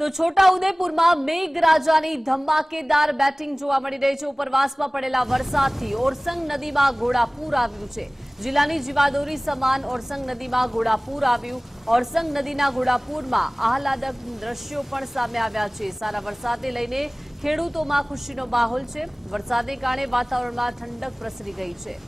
તો છોટાઉદેપુરમાં મેઘરાજાની ધમાકેદાર બેટિંગ જોવા મળી રહી છે. ઉપરવાસમાં પડેલા વરસાદથી ઓરસંગ નદીમાં ઘોડાપૂર આવ્યું છે. જિલ્લાની જીવાદોરી સમાન ઓરસંગ નદીમાં ઘોડાપૂર આવ્યું. ઓરસંગ નદીના ઘોડાપૂરમાં આહલાદક દ્રશ્યો પણ સામે આવ્યા છે. સારા વરસાદને લઈને ખેડૂતોમાં ખુશીનો માહોલ છે. વરસાદને કારણે વાતાવરણમાં ઠંડક પ્રસરી ગઈ છે.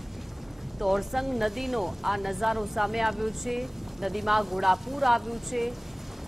તો ઓરસંગ નદીનો આ નજારો સામે આવ્યો છે. નદીમાં ઘોડાપૂર આવ્યું છે.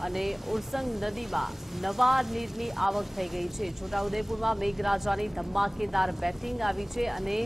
અને ઉરસંગ નદીમાં નવા નીરની આવક થઈ ગઈ છે. છોટાઉદેપુરમાં મેઘરાજાની ધમાકેદાર બેટિંગ આવી છે અને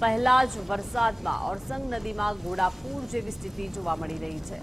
પહેલા જ વરસાદમાં ઓરસંગ નદીમાં ઘોડાપૂર જેવી સ્થિતિ જોવા મળી રહી છે.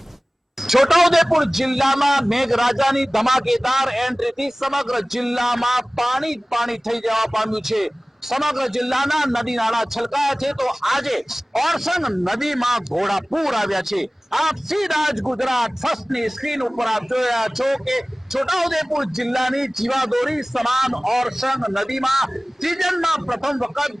છોટાઉદેપુર જિલ્લામાં મેઘરાજાની ધમાકેદાર એન્ટ્રીથી સમગ્ર જિલ્લામાં પાણી પાણી થઈ જવા પામ્યું છે. સમગ્ર જિલ્લાના નદી નાળા છલકાયા છે તો આજે ઓરસંગ નદીમાં ઘોડાપૂર આવ્યા છે. આપ સીધા જ ગુજરાત ફર્સ્ટની સ્ક્રીન ઉપર આપ જોઈ રહ્યા છો કે છોટાઉદેપુર જિલ્લાની જીવાદોરી સમાન ઓરસંગ નદીમાં સિઝનના પ્રથમ વખત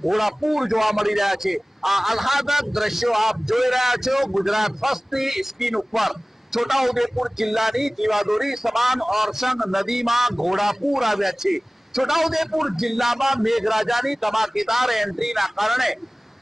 ઘોડાપૂર જોવા મળી રહ્યા છે. આ આહલાદક દ્રશ્યો આપ જોઈ રહ્યા છો ગુજરાત ફર્સ્ટની સ્ક્રીન ઉપર. છોટાઉદેપુર જિલ્લાની જીવાદોરી સમાન ઓરસંગ નદીમાં ઘોડાપૂર આવ્યા છે. છોટાઉદેપુર જિલ્લામાં મેઘરાજાની ધમાકેદાર એન્ટ્રીના કારણે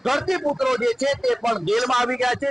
ધરતીપુત્રો જે છે તે પણ જેલમાં આવી ગયા છે.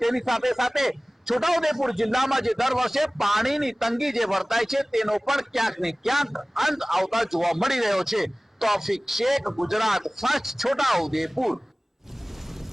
તેની સાથે સાથે છોટાઉદેપુર જિલ્લામાં જે દર વર્ષે પાણીની તંગી જે વર્તાય છે તેનો પણ ક્યાંક ને ક્યાંક અંત આવતા જોવા મળી રહ્યો છે. તોફિક શેખ ગુજરાત ફર્સ્ટ છોટાઉદેપુર.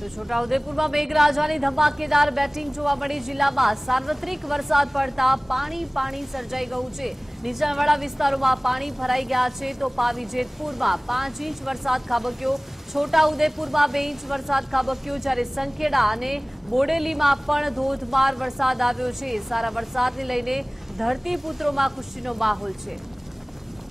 તો છોટાઉદેપુરમાં મેઘરાજાની ધમાકેદાર બેટિંગ જોવા મળી. જિલ્લામાં સાર્વત્રિક વરસાદ પડતા પાણી પાણી સર્જાઈ ગયું છે. નીચાણવાળા વિસ્તારોમાં પાણી ભરાઈ ગયા છે તો પાવી જેતપુરમાં પાંચ ઇંચ વરસાદ ખાબક્યો. છોટાઉદેપુરમાં બે ઇંચ વરસાદ ખાબક્યો જ્યારે સંખેડા અને બોડેલીમાં પણ ધોધમાર વરસાદ આવ્યો છે. સારા વરસાદને લઈને ધરતીપુત્રોમાં ખુશીનો માહોલ છે.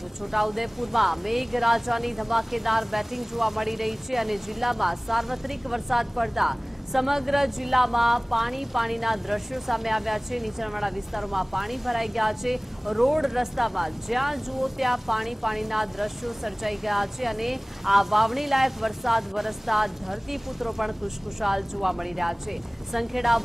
તો છોટાઉદેપુરમાં મેઘરાજાની ધમાકેદાર બેટિંગ જોવા મળી રહી છે અને જિલ્લામાં સાર્વત્રિક વરસાદ પડતા સમગ્ર જિલ્લામાં પાણી પાણીના દ્રશ્યો સામે આવ્યા છે. નીચાણવાળા વિસ્તારોમાં પાણી ભરાઈ ગયા છે. રોડ રસ્તામાં જ્યાં જુઓ ત્યાં પાણી પાણીના દ્રશ્યો સર્જાઈ ગયા છે અને આ વાવણી લાયક વરસાદ વરસતા ધરતીપુત્રો પણ ખુશખુશાલ જોવા મળી રહ્યા છે. સંખેડા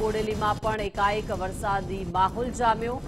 બોડેલીમાં પણ એકાએક વરસાદી માહોલ જામ્યો.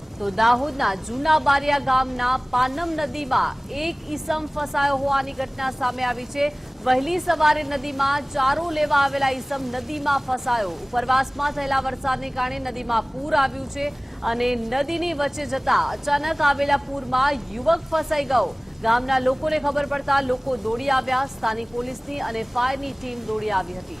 તો દાહોદના જૂના બારિયા ગામના પાનમ નદીમાં એક ઈસમ ફસાયો હોવાની ઘટના સામે આવી છે. વહેલી સવારે નદીમાં ચારો લેવા આવેલા ઈસમ નદીમાં ફસાયો. ઉપરવાસમાં થયેલા વરસાદને કારણે નદીમાં પૂર આવ્યું છે અને નદીની વચ્ચે જતા અચાનક આવેલા પૂરમાં યુવક ફસાઈ ગયો. ગામના લોકોને ખબર પડતા લોકો દોડી આવ્યા. સ્થાનિક પોલીસની અને ફાયરની ટીમ દોડી આવી હતી.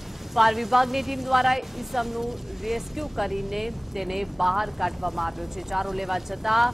ફાયર વિભાગની ટીમ દ્વારા ઈસમનું રેસ્ક્યુ કરીને તેને બહાર કાઢવામાં આવ્યો છે. ચારો લેવા જતા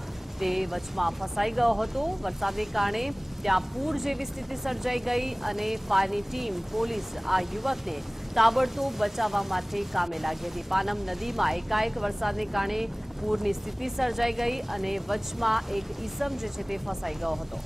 તે વચમાં ફસાઈ ગયો હતો. વરસાદને કારણે ત્યાં પૂર જેવી સ્થિતિ સર્જાઈ ગઈ અને ફાયરની ટીમ, પોલીસ આ યુવકને તાબડતોબ બચાવવા માટે કામે લાગી હતી. પાનમ નદીમાં એકાએક વરસાદને કારણે પૂરની સ્થિતિ સર્જાઈ ગઈ અને વચમાં એક ઈસમ જે છે તે ફસાઈ ગયો હતો.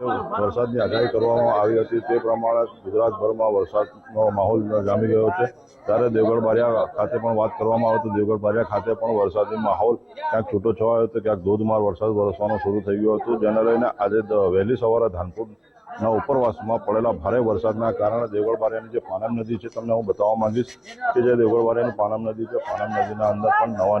વરસાદની આગાહી કરવામાં આવી હતી તે પ્રમાણે ગુજરાતભરમાં વરસાદનો માહોલ જામી ગયો છે. ત્યારે દેવગઢ બારિયા ખાતે પણ વાત કરવામાં આવે તો દેવગઢ બારિયા ખાતે પણ વરસાદી માહોલ ક્યાંક છૂટો છવાયો હતો, ક્યાંક ધોધમાર વરસાદ વરસવાનો શરૂ થઈ ગયો હતો. જેને લઈને આજે વહેલી સવારે ધાનપુરના ઉપરવાસમાં પડેલા ભારે વરસાદના કારણે દેવગઢ બારિયાની જે પાનમ નદી છે, તમને હું બતાવવા માંગીશ કે જે દેવગઢ બારિયાની પાનમ નદી છે, પાનમ નદીના અંદર પણ નવા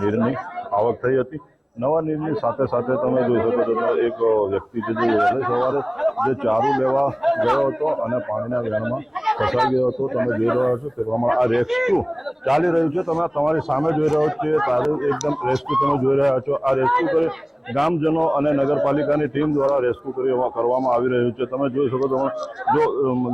નીરની આવક થઈ હતી. નવા નીરની સાથે સાથે તમે જોઈ શકો છો એક વ્યક્તિ છે જે સવારે જે ચારું લેવા ગયો હતો અને પાણીના વેણમાં ફસાઈ ગયો હતો તમે જોઈ રહ્યા છો પ્રમાણે આ રેસ્ક્યુ ચાલી રહ્યું છે તમે તમારી સામે જોઈ રહ્યો છો તારું એકદમ રેસ્ક્યુ તમે જોઈ રહ્યા છો આ રેસ્ક્યુ કરી ગામજનો અને નગરપાલિકાની ટીમ દ્વારા રેસ્ક્યુ કરી કરવામાં આવી રહ્યું છે તમે જોઈ શકો તમે જો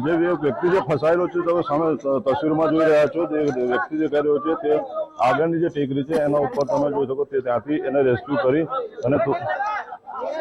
જે વ્યક્તિ જે ફસાયેલો છે તમે સામે તસવીરમાં જોઈ રહ્યા છો જે વ્યક્તિ જે કર્યો છે તે આગળની જે ટેકરી છે એના ઉપર તમે જોઈ શકો તે ત્યાંથી એને રેસ્ક્યુ કરી અને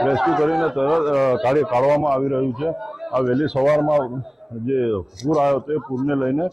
રેસ્ક્યુ કરીને તરત કાઢી કાઢવામાં આવી રહ્યું છે. આ વહેલી સવારમાં જે પૂર આવ્યો તે પૂરને લઈને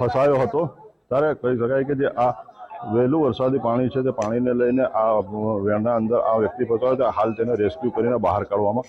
ફસાયો હતો. ત્યારે કહી શકાય કે જે આ વહેલું વરસાદી પાણી છે તે પાણીને લઈને આ વેણના અંદર આ વ્યક્તિ ફસાયો છે હાલ તેને રેસ્ક્યુ કરીને બહાર કાઢવામાં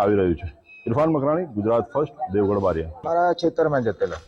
આવી રહ્યું છે. ઇરફાન મકરાણી ગુજરાત ફર્સ્ટ દેવગઢ બારિયા. મારા ખેતરમાં જતેલા.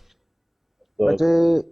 પછી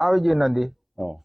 આવી ગઈ નદી. હા.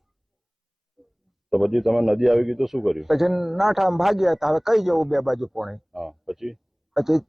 તો પછી તમે નદી આવી ગઈ તો શું કર્યું? પછી નાઠા ભાગ્યા હતા. હવે કઈ જવું બે બાજુ પોણે? હા પછી? પછી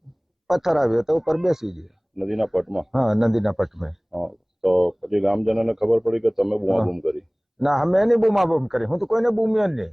પથ્થર આવ્યો તો ઉપર બેસી ગયા. નદીના પટમાં? હા નદીના પટમાં. હા તો પછી ગામજનોને ખબર પડી કે તમે બૂમાબૂમ કરી. ના અમે એની બૂમા બૂમ કરી. હું તો કોઈને બૂમ્યો જ નહીં.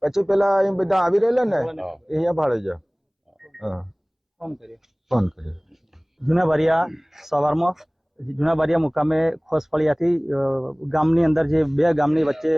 પછી પેલા એ બધા આવી રહેલા ને એ અહીંયા ભાડે જા હા. ફોન કર્યો. ફોન કર્યો. જૂના બારિયા સવારમાં જૂના બારિયા મુકામે ખોસફળિયાથી ગામની અંદર જે બે ગામની વચ્ચે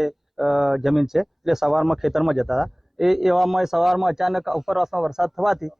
જમીન છે. એટલે સવારમાં ખેતરમાં જતા હતા. એ, એવામાં સવારમાં અચાનક ઉપરવાસમાં વરસાદ થવાથી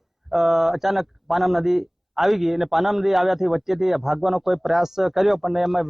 અચાનક પાનમ નદી આવી ગઈ અને પાનમ નદી આવ્યાથી વચ્ચેથી ભાગવાનો કોઈ પ્રયાસ કર્યો, પણ એમાં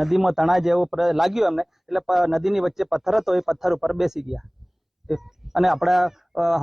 નદીમાં તણાઈ જેવો લાગ્યો એમને. એટલે નદીની વચ્ચે પથ્થર હતો, એ પથ્થર ઉપર બેસી ગયા. અને આપણા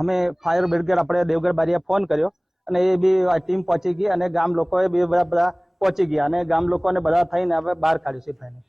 અમે ફાયર બ્રિગેડ, આપણે દેવગઢ બારીયા ફોન કર્યો અને એ બી ટીમ પહોંચી ગઈ અને ગામ લોકોએ બી બધા બધા પહોંચી ગયા અને ગામ લોકોને બધા થઈને હવે બહાર કાઢ્યું છે ભાઈને